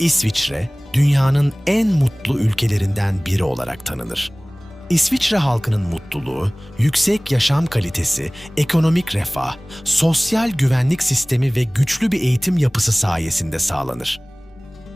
İsviçre, dünyanın en mutlu ülkelerinden biri olarak tanınır. İsviçre halkının mutluluğu, yüksek yaşam kalitesi, ekonomik refah, sosyal güvenlik sistemi ve güçlü bir eğitim yapısı sayesinde sağlanır.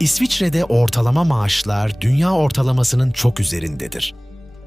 İsviçre'de ortalama maaşlar dünya ortalamasının çok üzerindedir.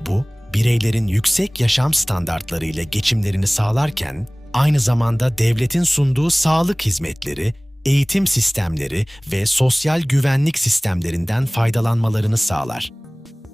Bu, bireylerin yüksek yaşam standartları ile geçimlerini sağlarken, aynı zamanda devletin sunduğu sağlık hizmetleri, eğitim sistemleri ve sosyal güvenlik sistemlerinden faydalanmalarını sağlar.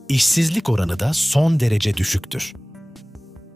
İşsizlik oranı da son derece düşüktür.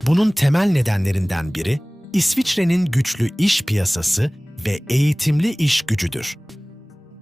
Bunun temel nedenlerinden biri, İsviçre'nin güçlü iş piyasası ve eğitimli iş gücüdür.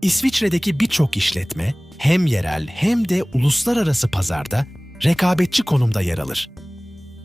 İsviçre'deki birçok işletme hem yerel hem de uluslararası pazarda rekabetçi konumda yer alır.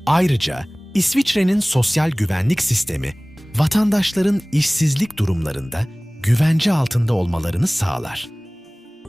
Ayrıca İsviçre'nin sosyal güvenlik sistemi vatandaşların işsizlik durumlarında güvence altında olmalarını sağlar.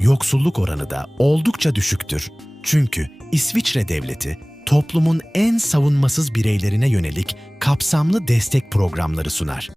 Yoksulluk oranı da oldukça düşüktür. Çünkü İsviçre devleti toplumun en savunmasız bireylerine yönelik kapsamlı destek programları sunar.